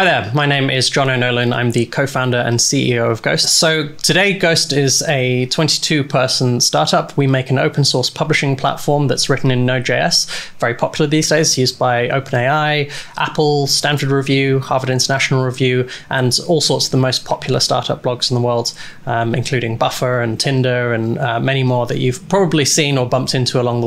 Hi there, my name is John O'Nolan. I'm the co founder and CEO of Ghost. So, today, Ghost is a 22 person startup. We make an open source publishing platform that's written in Node.js, very popular these days, used by OpenAI, Apple, Stanford Review, Harvard International Review, and all sorts of the most popular startup blogs in the world, um, including Buffer and Tinder and uh, many more that you've probably seen or bumped into along the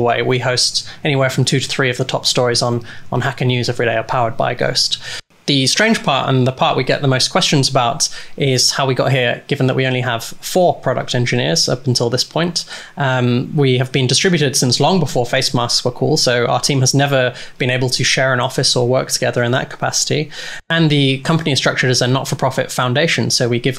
way. We host anywhere from two to three of the top stories on, on Hacker News every day are powered by Ghost. The strange part and the part we get the most questions about is how we got here, given that we only have four product engineers up until this point. Um, we have been distributed since long before face masks were cool, so our team has never been able to share an office or work together in that capacity. And the company is structured as a not for profit foundation, so we give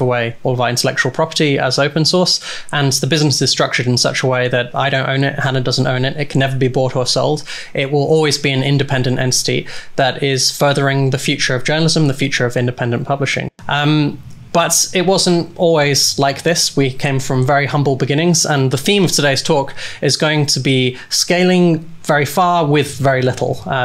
away all of our intellectual property as open source, and the business is structured in such a way that I don't own it, Hannah doesn't own it, it can never be bought or sold. It will always be an independent entity that is furthering the future of journalism, the future of independent publishing. Um, but it wasn't always like this. We came from very humble beginnings, and the theme of today's talk is going to be scaling very far with very little. Uh,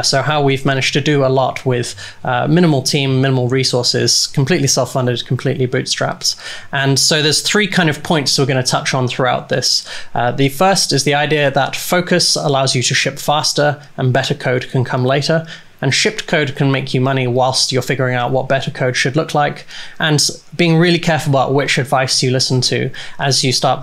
so, how we've managed to do a lot with uh, minimal team, minimal resources, completely self funded, completely bootstrapped. And so, there's three kind of points we're going to touch on throughout this. Uh, the first is the idea that focus allows you to ship faster and better code can come later and shipped code can make you money whilst you're figuring out what better code should look like and being really careful about which advice you listen to as you start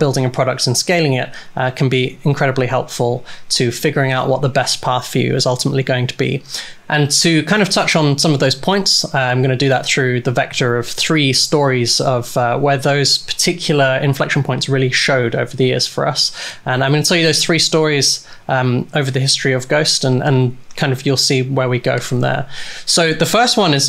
building a product and scaling it uh, can be incredibly helpful to figuring out what the best path for you is ultimately going to be and to kind of touch on some of those points, I'm going to do that through the vector of three stories of uh, where those particular inflection points really showed over the years for us. And I'm going to tell you those three stories um, over the history of Ghost, and, and kind of you'll see where we go from there. So the first one is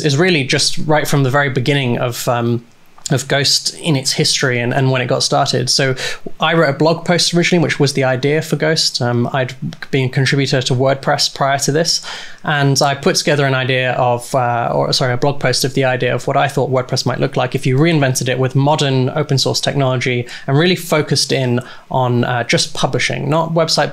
is really just right from the very beginning of um, of Ghost in its history and, and when it got started. So I wrote a blog post originally, which was the idea for Ghost. Um, I'd been a contributor to WordPress prior to this, and I put together an idea of, uh, or sorry, a blog post of the idea of what I thought WordPress might look like if you reinvented it with modern open source technology and really focused in on uh, just publishing, not website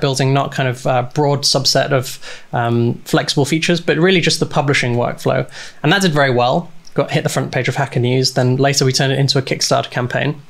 building, not kind of uh, broad subset of um, flexible features, but really just the publishing workflow. And that did very well got hit the front page of Hacker News. Then later we turned it into a Kickstarter campaign.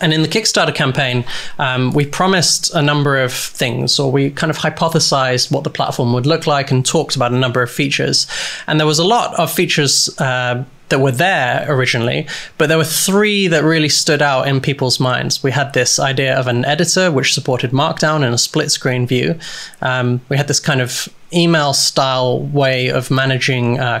And in the Kickstarter campaign, um, we promised a number of things, or we kind of hypothesized what the platform would look like and talked about a number of features. And there was a lot of features uh, that were there originally, but there were three that really stood out in people's minds. We had this idea of an editor which supported Markdown in a split screen view. Um, we had this kind of email style way of managing uh,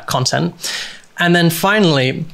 content. And then finally,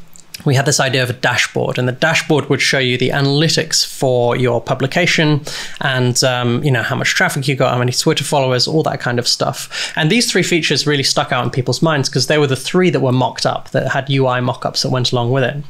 we had this idea of a dashboard, and the dashboard would show you the analytics for your publication and um, you know how much traffic you got, how many Twitter followers, all that kind of stuff. And these three features really stuck out in people's minds because they were the three that were mocked up, that had UI mockups that went along with it.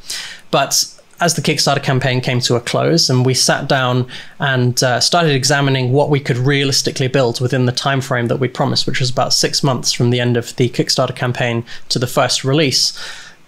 But as the Kickstarter campaign came to a close and we sat down and uh, started examining what we could realistically build within the time frame that we promised, which was about six months from the end of the Kickstarter campaign to the first release,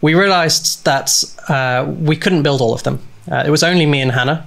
we realized that uh, we couldn't build all of them. Uh, it was only me and Hannah.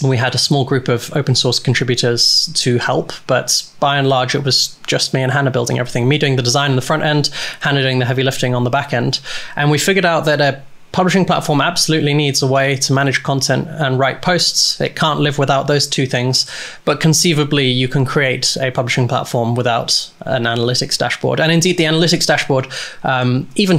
And we had a small group of open source contributors to help, but by and large, it was just me and Hannah building everything. Me doing the design in the front end, Hannah doing the heavy lifting on the back end. And we figured out that a publishing platform absolutely needs a way to manage content and write posts. It can't live without those two things. But conceivably, you can create a publishing platform without an analytics dashboard. And indeed, the analytics dashboard, um, even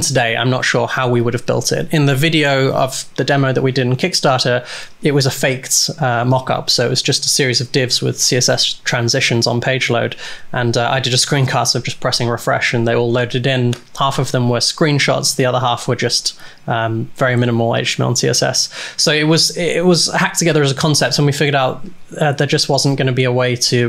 today, I'm not sure how we would have built it. In the video of the demo that we did in Kickstarter, it was a faked uh, mock-up. So it was just a series of divs with CSS transitions on page load. And uh, I did a screencast of just pressing refresh and they all loaded in. Half of them were screenshots. The other half were just um, very minimal HTML and CSS. So it was it was hacked together as a concept, and we figured out uh, there just wasn't going to be a way to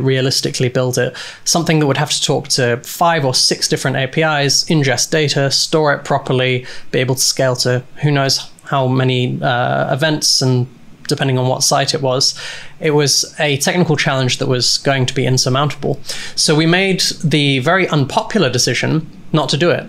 realistically build it. Something that would have to talk to five or six different APIs, ingest data, store it properly, be able to scale to who knows how many uh, events and depending on what site it was, it was a technical challenge that was going to be insurmountable. So we made the very unpopular decision not to do it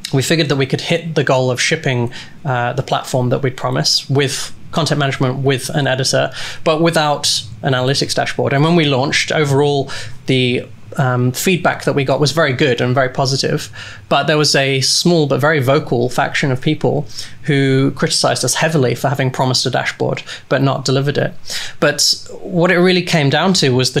we figured that we could hit the goal of shipping uh, the platform that we'd promised with content management with an editor, but without an analytics dashboard. And when we launched, overall, the um, feedback that we got was very good and very positive, but there was a small but very vocal faction of people who criticized us heavily for having promised a dashboard but not delivered it. But what it really came down to was the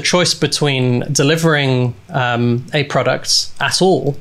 choice between delivering um, a product at all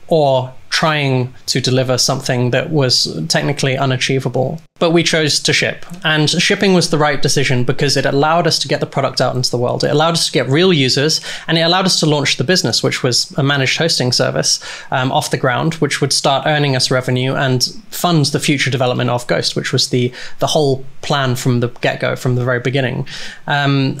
or trying to deliver something that was technically unachievable. But we chose to ship. And shipping was the right decision because it allowed us to get the product out into the world. It allowed us to get real users and it allowed us to launch the business, which was a managed hosting service um, off the ground, which would start earning us revenue and fund the future development of Ghost, which was the, the whole plan from the get go, from the very beginning. Um,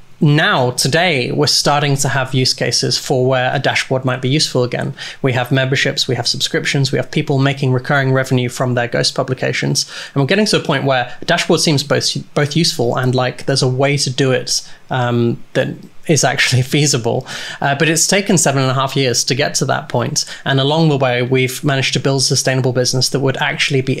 now today we're starting to have use cases for where a dashboard might be useful again. We have memberships we have subscriptions we have people making recurring revenue from their ghost publications. And we're getting to a point where a dashboard seems both both useful and like there's a way to do it um, that is actually feasible. Uh, but it's taken seven and a half years to get to that point. And along the way, we've managed to build a sustainable business that would actually be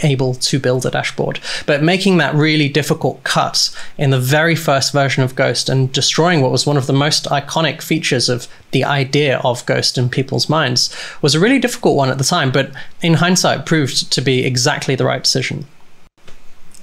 able to build a dashboard. But making that really difficult cut in the very first version of Ghost and destroying what was one of the most iconic features of the idea of Ghost in people's minds was a really difficult one at the time, but in hindsight proved to be exactly the right decision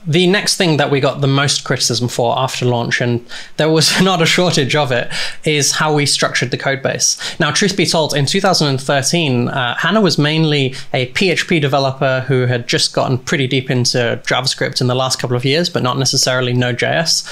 the next thing that we got the most criticism for after launch, and there was not a shortage of it, is how we structured the code base. Now, truth be told, in 2013, uh, Hannah was mainly a PHP developer who had just gotten pretty deep into JavaScript in the last couple of years, but not necessarily Node.js.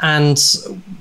And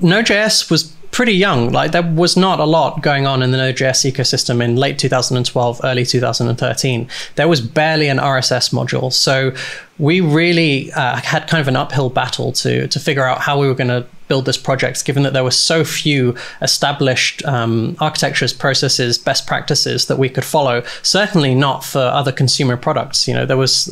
Node.js was pretty young. Like there was not a lot going on in the Node.js ecosystem in late 2012, early 2013. There was barely an RSS module. So we really uh, had kind of an uphill battle to to figure out how we were going to build this project, given that there were so few established um, architectures, processes, best practices that we could follow. Certainly not for other consumer products. You know, there was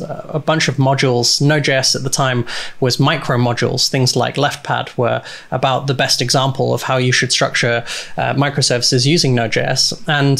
uh, a bunch of modules. Node.js at the time was micro modules. Things like LeftPad were about the best example of how you should structure uh, microservices using Node.js. And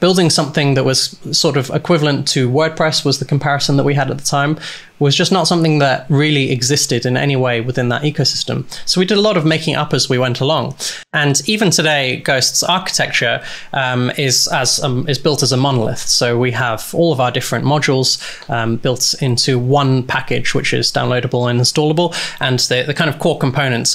building something that was sort of equivalent to WordPress was the comparison that we had at the time was just not something that really existed in any way within that ecosystem. So we did a lot of making up as we went along. And even today, Ghost's architecture um, is as um, is built as a monolith. So we have all of our different modules um, built into one package, which is downloadable and installable. And the, the kind of core components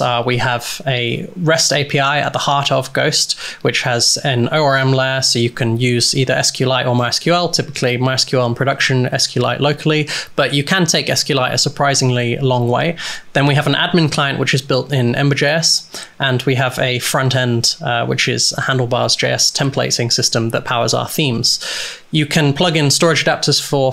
are we have a REST API at the heart of Ghost, which has an ORM layer, so you can use either SQLite or MySQL. Typically, MySQL in production, SQLite locally, but you can take SQLite a surprisingly long way. Then we have an admin client, which is built in Ember.js, and we have a front end, uh, which is a Handlebars.js templating system that powers our themes. You can plug in storage adapters for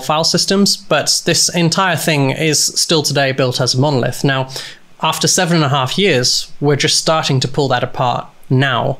file systems, but this entire thing is still today built as a monolith. Now, after seven and a half years, we're just starting to pull that apart now.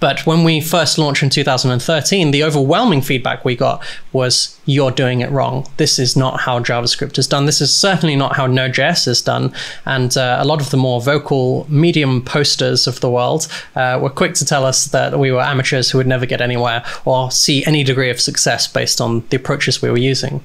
But when we first launched in 2013, the overwhelming feedback we got was, you're doing it wrong. This is not how JavaScript is done. This is certainly not how Node.js is done. And uh, a lot of the more vocal medium posters of the world uh, were quick to tell us that we were amateurs who would never get anywhere or see any degree of success based on the approaches we were using.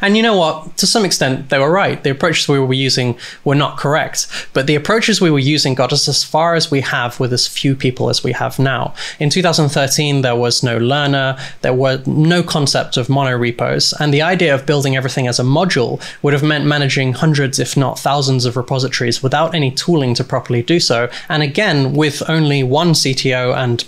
And you know what? To some extent, they were right. The approaches we were using were not correct, but the approaches we were using got us as far as we have with as few people as we have now. In 2013, there was no Lerna, there were no concept of monorepos, and the idea of building everything as a module would have meant managing hundreds, if not thousands, of repositories without any tooling to properly do so. And again, with only one CTO and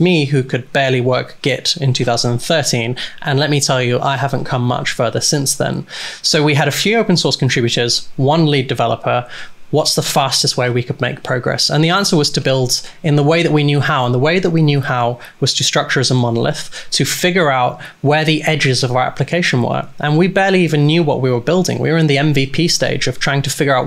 me who could barely work Git in 2013. And let me tell you, I haven't come much further since then. So we had a few open source contributors, one lead developer, what's the fastest way we could make progress? And the answer was to build in the way that we knew how. And the way that we knew how was to structure as a monolith, to figure out where the edges of our application were. And we barely even knew what we were building. We were in the MVP stage of trying to figure out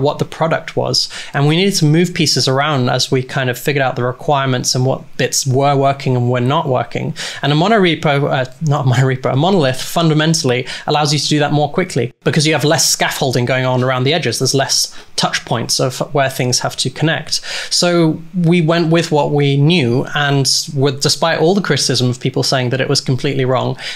what the product was. And we needed to move pieces around as we kind of figured out the requirements and what bits were working and were not working. And a monorepo, uh, not a monorepo, a monolith fundamentally allows you to do that more quickly because you have less scaffolding going on around the edges. There's less touch points of where things have to connect. So we went with what we knew, and with, despite all the criticism of people saying that it was completely wrong,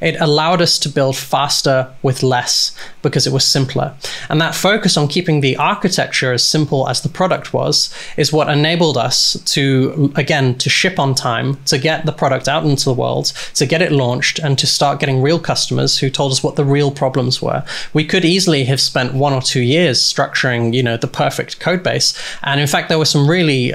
it allowed us to build faster with less because it was simpler. And that focus on keeping the architecture as simple as the product was is what enabled us to, again, to ship on time, to get the product out into the world, to get it launched, and to start getting real customers who told us what the real problems were. We could easily have spent one or two years structuring, you know, the perfect code base. And in fact, there were some really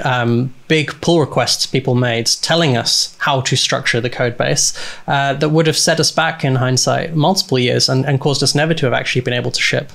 um, big pull requests people made telling us how to structure the code base uh, that would have set us back in hindsight multiple years and, and caused us never to have actually been able to ship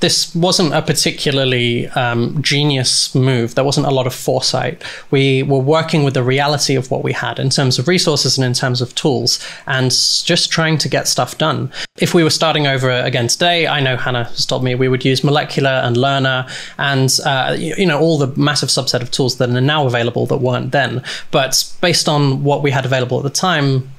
this wasn't a particularly um, genius move. There wasn't a lot of foresight. We were working with the reality of what we had in terms of resources and in terms of tools, and just trying to get stuff done. If we were starting over again today, I know Hannah has told me we would use Moleculer and Lerna and uh, you know all the massive subset of tools that are now available that weren't then. But based on what we had available at the time,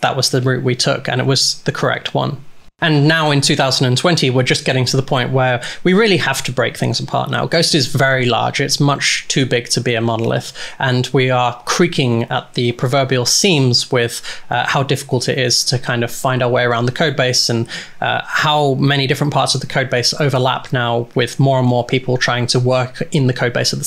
that was the route we took, and it was the correct one. And now in 2020, we're just getting to the point where we really have to break things apart now. Ghost is very large, it's much too big to be a monolith, and we are creaking at the proverbial seams with uh, how difficult it is to kind of find our way around the code base and uh, how many different parts of the code base overlap now with more and more people trying to work in the code base at the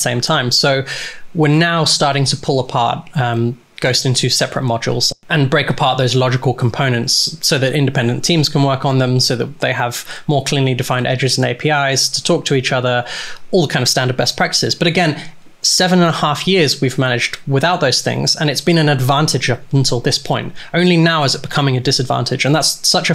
same time. So we're now starting to pull apart. Um, Ghost into separate modules and break apart those logical components so that independent teams can work on them, so that they have more cleanly defined edges and APIs to talk to each other, all the kind of standard best practices. But again, seven and a half years we've managed without those things, and it's been an advantage up until this point. Only now is it becoming a disadvantage, and that's such a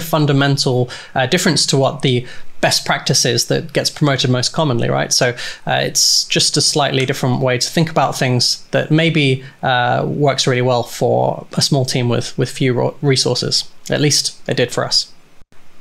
fundamental uh, difference to what the best practices that gets promoted most commonly, right? So uh, it's just a slightly different way to think about things that maybe uh, works really well for a small team with with few resources. At least it did for us.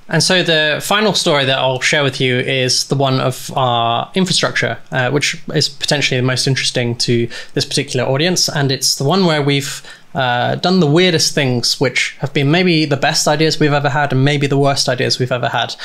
And so the final story that I'll share with you is the one of our infrastructure, uh, which is potentially the most interesting to this particular audience. And it's the one where we've uh, done the weirdest things, which have been maybe the best ideas we've ever had and maybe the worst ideas we've ever had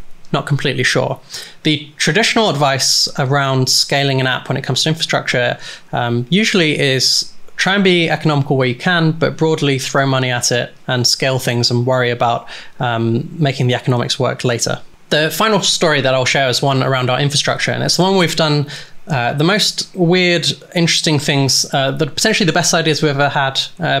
not completely sure. The traditional advice around scaling an app when it comes to infrastructure um, usually is try and be economical where you can, but broadly throw money at it and scale things and worry about um, making the economics work later. The final story that I'll share is one around our infrastructure, and it's the one we've done uh, the most weird, interesting things, uh, potentially the best ideas we've ever had, uh,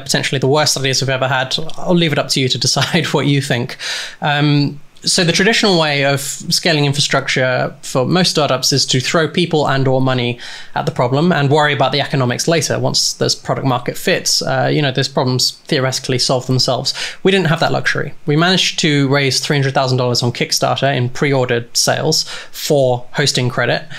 potentially the worst ideas we've ever had. I'll leave it up to you to decide what you think. Um, so the traditional way of scaling infrastructure for most startups is to throw people and or money at the problem and worry about the economics later once there's product market fits. Uh, you know those problems theoretically solve themselves. We didn't have that luxury. We managed to raise $300000 on kickstarter in pre-ordered sales for hosting credit.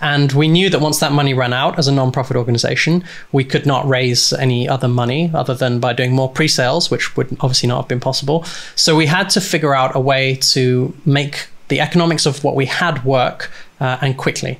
And we knew that once that money ran out as a non-profit organization we could not raise any other money other than by doing more pre-sales which would obviously not have been possible. So we had to figure out a way to make the economics of what we had work uh, and quickly.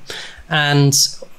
And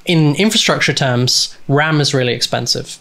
in infrastructure terms, RAM is really expensive.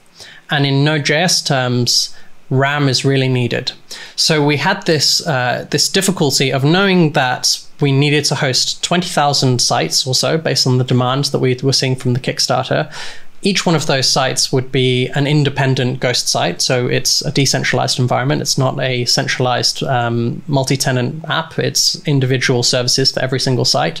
And in Node.js terms, RAM is really needed. So we had this uh, this difficulty of knowing that we needed to host 20,000 sites or so based on the demand that we were seeing from the Kickstarter, each one of those sites would be an independent Ghost site. So it's a decentralized environment. It's not a centralized um, multi tenant app, it's individual services for every single site.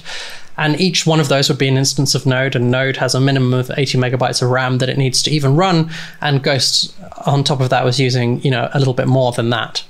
And each one of those would be an instance of Node, and Node has a minimum of 80 megabytes of RAM that it needs to even run. And Ghost, on top of that, was using you know a little bit more than that.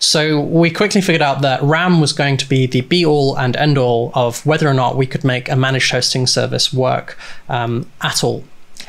So we quickly figured out that RAM was going to be the be all and end all of whether or not we could make a managed hosting service work um, at all.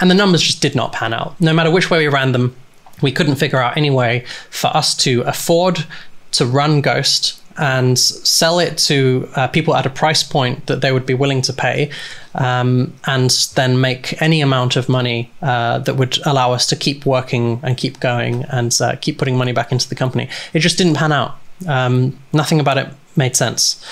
And the numbers just did not pan out. No matter which way we ran them, we couldn't figure out any way for us to afford to run Ghost and sell it to uh, people at a price point that they would be willing to pay, um, and then make any amount of money uh, that would allow us to keep working and keep going and uh, keep putting money back into the company. It just didn't pan out. Um, nothing about it made sense.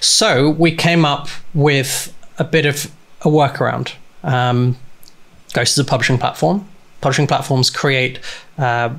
So we came up with a bit of a workaround. Um, Ghost is a publishing platform. Publishing platforms create uh,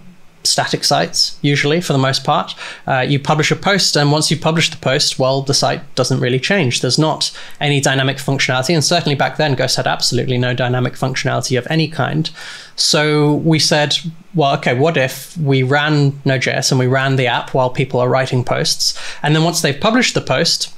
static sites, usually for the most part. Uh, you publish a post, and once you publish the post, well, the site doesn't really change. There's not any dynamic functionality, and certainly back then, Ghost had absolutely no dynamic functionality of any kind. So we said, well, okay, what if we ran Node.js and we ran the app while people are writing posts, and then once they've published the post,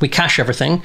we cache everything,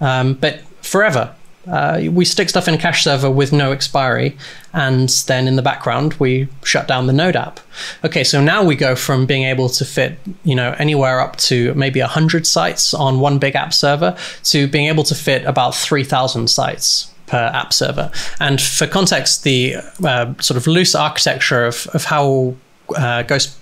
um, but forever uh, we stick stuff in a cache server with no expiry, and then in the background we shut down the Node app. Okay, so now we go from being able to fit, you know, anywhere up to maybe hundred sites on one big app server to being able to fit about three thousand sites per app server. And for context, the uh, sort of loose architecture of of how uh, Ghost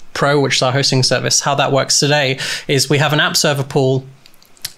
Pro, which is our hosting service, how that works today is we have an app server pool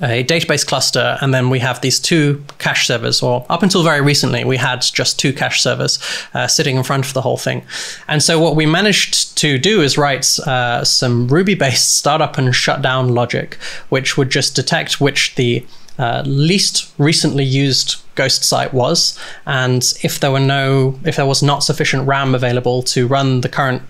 a database cluster, and then we have these two cache servers, or up until very recently, we had just two cache servers uh, sitting in front of the whole thing. And so what we managed to do is write uh, some Ruby-based startup and shutdown logic, which would just detect which the uh, least recently used ghost site was and if there were no if there was not sufficient ram available to run the current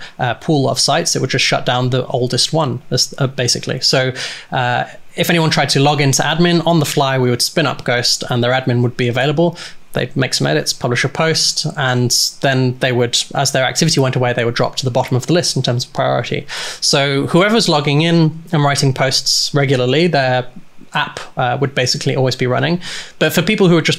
uh, pool of sites it would just shut down the oldest one uh, basically so uh, if anyone tried to log into admin on the fly, we would spin up Ghost and their admin would be available. They'd make some edits, publish a post, and then they would, as their activity went away, they would drop to the bottom of the list in terms of priority. So whoever's logging in and writing posts regularly, their app uh, would basically always be running. But for people who are just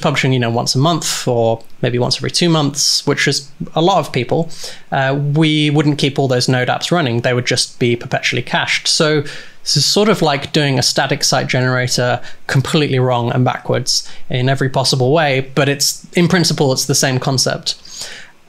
publishing, you know, once a month or maybe once every two months, which is a lot of people, uh, we wouldn't keep all those Node apps running. They would just be perpetually cached. So this is sort of like doing a static site generator completely wrong and backwards in every possible way, but it's in principle it's the same concept.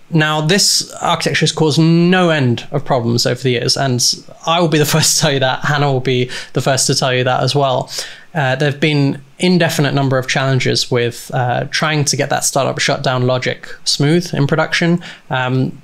Now, this architecture has caused no end of problems over the years, and I will be the first to tell you that. Hannah will be the first to tell you that as well. Uh, there have been indefinite number of challenges with uh, trying to get that startup shutdown logic smooth in production. Um,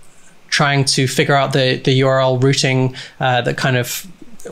trying to figure out the the URL routing uh, that kind of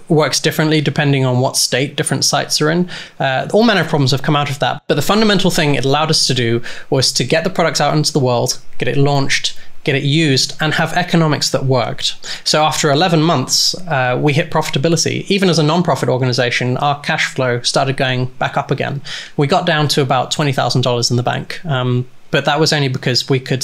works differently depending on what state different sites are in. Uh, all manner of problems have come out of that. But the fundamental thing it allowed us to do was to get the product out into the world, get it launched, get it used, and have economics that worked. So after 11 months, uh, we hit profitability. Even as a non-profit organization, our cash flow started going back up again. We got down to about $20,000 in the bank. Um, but that was only because we could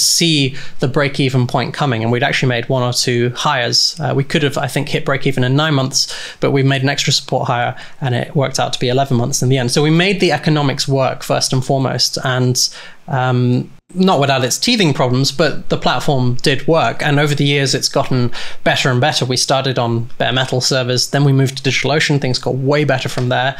see the break even point coming and we'd actually made one or two hires. Uh, we could have, I think, hit break even in nine months, but we made an extra support hire and it worked out to be 11 months in the end. So we made the economics work first and foremost. And um, not without its teething problems, but the platform did work. And over the years, it's gotten better and better. We started on bare metal servers, then we moved to DigitalOcean. Things got way better from there.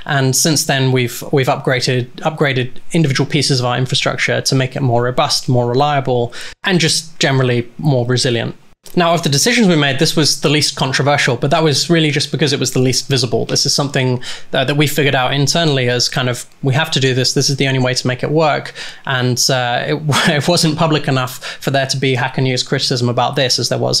And since then, we've we've upgraded upgraded individual pieces of our infrastructure to make it more robust, more reliable, and just generally more resilient. Now, of the decisions we made, this was the least controversial, but that was really just because it was the least visible. This is something that, that we figured out internally as kind of we have to do this. This is the only way to make it work, and uh, it, it, wasn't public enough for there to be Hacker News criticism about this, as there was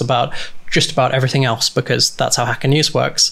about just about everything else, because that's how Hacker News works.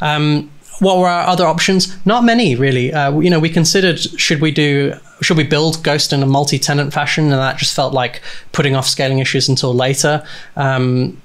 Um, what were our other options? Not many, really. Uh, you know, we considered should we do should we build Ghost in a multi-tenant fashion, and that just felt like putting off scaling issues until later. Um,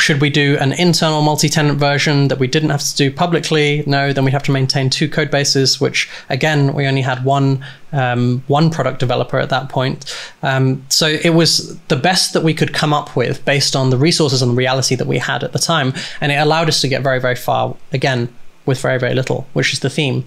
should we do an internal multi-tenant version that we didn't have to do publicly? No, then we'd have to maintain two code bases, which again we only had one um, one product developer at that point. Um, so it was the best that we could come up with based on the resources and the reality that we had at the time, and it allowed us to get very very far. Again, with very, very little, which is the theme.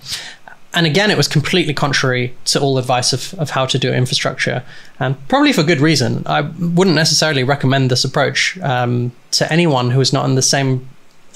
And again, it was completely contrary to all advice of, of how to do infrastructure, and probably for good reason. I wouldn't necessarily recommend this approach um, to anyone who is not in the same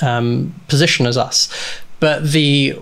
um, position as us. But the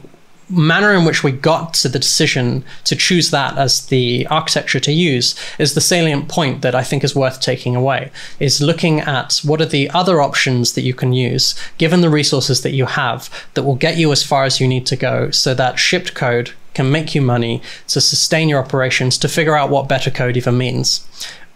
manner in which we got to the decision to choose that as the architecture to use is the salient point that I think is worth taking away is looking at what are the other options that you can use given the resources that you have that will get you as far as you need to go so that shipped code can make you money to sustain your operations to figure out what better code even means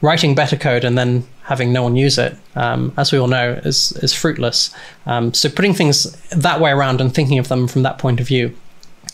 writing better code and then having no one use it, um, as we all know, is is fruitless. Um, so putting things that way around and thinking of them from that point of view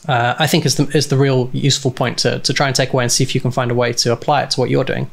uh, I think is the, is the real useful point to, to try and take away and see if you can find a way to apply it to what you're doing.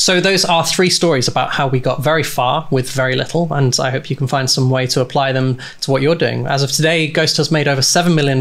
So those are three stories about how we got very far with very little, and I hope you can find some way to apply them to what you're doing. As of today, Ghost has made over $7 million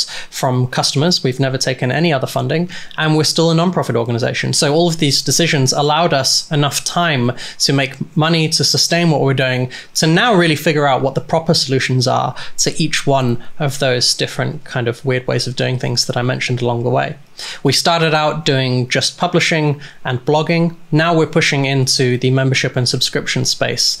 from customers. We've never taken any other funding, and we're still a nonprofit organization. So all of these decisions allowed us enough time to make money, to sustain what we're doing, to now really figure out what the proper solutions are to each one of those different kind of weird ways of doing things that I mentioned along the way. We started out doing just publishing and blogging. Now we're pushing into the membership and subscription space.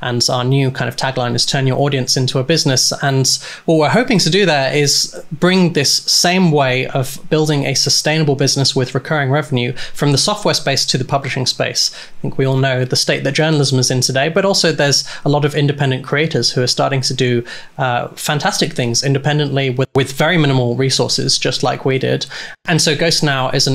And our new kind of tagline is turn your audience into a business. And what we're hoping to do there is bring this same way of building a sustainable business with recurring revenue from the software space to the publishing space. I think we all know the state that journalism is in today, but also there's a lot of independent creators who are starting to do uh, fantastic things independently with, with very minimal resources, just like we did. And so Ghost now is an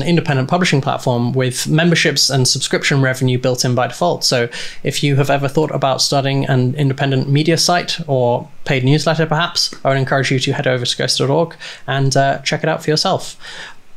independent publishing platform with memberships and subscription revenue built in by default. So if you have ever thought about starting an independent media site or paid newsletter, perhaps, I would encourage you to head over to ghost.org and uh, check it out for yourself.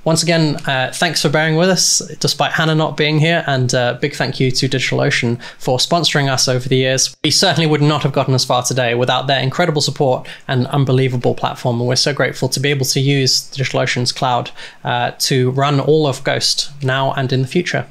Once again, uh, thanks for bearing with us despite Hannah not being here, and uh, big thank you to DigitalOcean for sponsoring us over the years. We certainly would not have gotten as far today without their incredible support and unbelievable platform, and we're so grateful to be able to use DigitalOcean's cloud uh, to run all of Ghost now and in the future.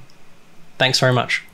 Thanks very much.